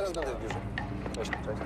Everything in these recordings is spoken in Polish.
Zaraz będę w biurze. Cześć, cześć.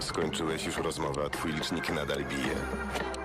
Skończyłeś już rozmowę, a twój licznik nadal bije.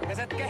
Gazetkę?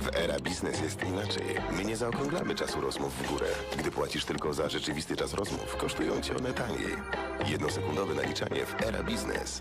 W Era Business jest inaczej. My nie zaokrąglamy czasu rozmów w górę. Gdy płacisz tylko za rzeczywisty czas rozmów, kosztują cię one taniej. Jednosekundowe naliczanie w Era Business.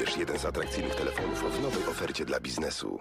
Wybierz jeden z atrakcyjnych telefonów w nowej ofercie dla biznesu.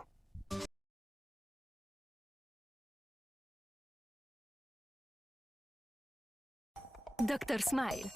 Doktor Smile.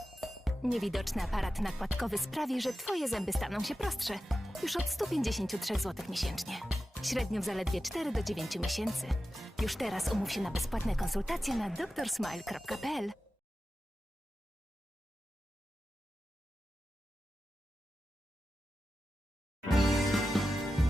Niewidoczny aparat nakładkowy sprawi, że Twoje zęby staną się prostsze. Już od 153 zł miesięcznie. Średnio w zaledwie 4 do 9 miesięcy. Już teraz umów się na bezpłatne konsultacje na doktorsmile.pl.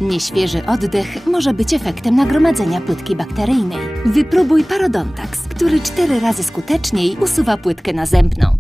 Nieświeży oddech może być efektem nagromadzenia płytki bakteryjnej. Wypróbuj Parodontax, który cztery razy skuteczniej usuwa płytkę nazębną.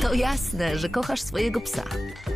To jasne, że kochasz swojego psa.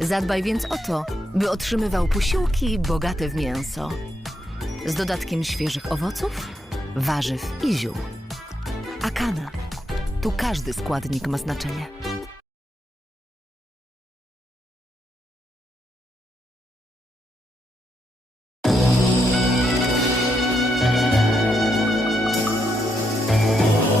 Zadbaj więc o to, by otrzymywał posiłki bogate w mięso. Z dodatkiem świeżych owoców, warzyw i ziół. Akana. Tu każdy składnik ma znaczenie.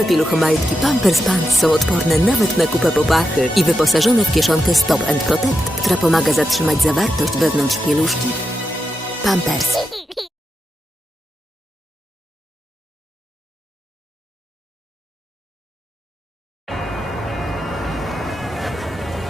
Nowe pieluchomajtki Pampers Pants są odporne nawet na kupę popachy i wyposażone w kieszonkę Stop and Protect, która pomaga zatrzymać zawartość wewnątrz pieluszki. Pampers.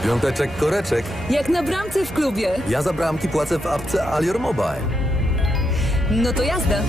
Piąteczek koreczek. Jak na bramce w klubie. Ja za bramki płacę w apce Alior Mobile. No to jazda.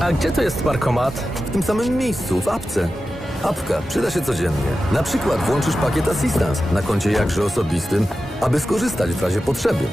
A gdzie to jest parkomat? W tym samym miejscu, w apce. Apka przyda się codziennie. Na przykład włączysz pakiet Assistance na koncie jakże osobistym, aby skorzystać w razie potrzeby.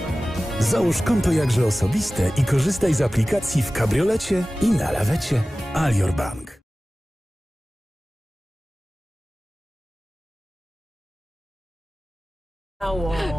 Załóż konto jakże osobiste i korzystaj z aplikacji w kabriolecie i na lawecie Alior Bank.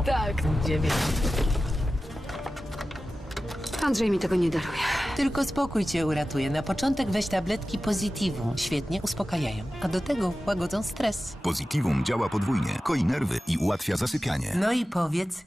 Tak. Andrzej mi tego nie daruje. Tylko spokój cię uratuje. Na początek weź tabletki Positivum. Świetnie uspokajają. A do tego łagodzą stres. Positivum działa podwójnie, koi nerwy i ułatwia zasypianie. No i powiedz,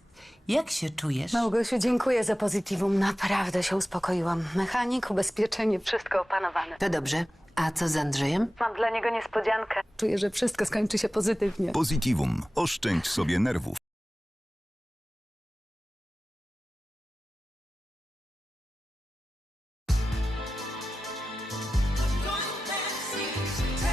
jak się czujesz? Małgosiu, dziękuję za pozytywum. Naprawdę się uspokoiłam. Mechanik, ubezpieczenie, wszystko opanowane. To dobrze. A co z Andrzejem? Mam dla niego niespodziankę. Czuję, że wszystko skończy się pozytywnie. Positivum. Oszczędź sobie nerwów.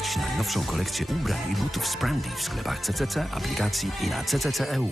Sprawdź najnowszą kolekcję ubrań i butów z Brandy w sklepach CCC, aplikacji i na CCC.eu.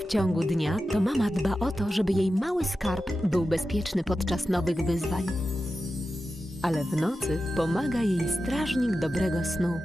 W ciągu dnia to mama dba o to, żeby jej mały skarb był bezpieczny podczas nowych wyzwań. Ale w nocy pomaga jej strażnik dobrego snu.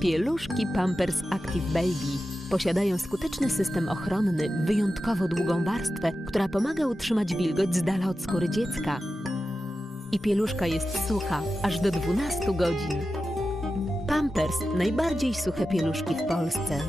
Pieluszki Pampers Active Baby posiadają skuteczny system ochronny, wyjątkowo długą warstwę, która pomaga utrzymać wilgoć z dala od skóry dziecka. I pieluszka jest sucha aż do 12 godzin. Pampers najbardziej suche pieluszki w Polsce.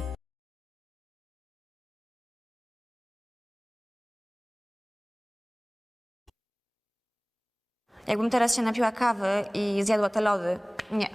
Jakbym teraz się napiła kawy i zjadła te lody. Nie.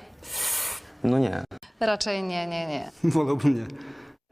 No nie. Raczej nie, nie, nie. Wolałbym nie.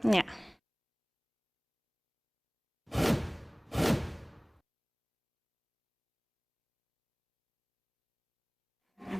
Nie.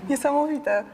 Niesamowite.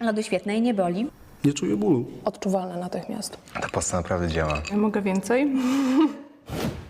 Lody świetne i nie boli. Nie czuję bólu. Odczuwalne natychmiast. Ta pasta naprawdę działa. Ja mogę więcej?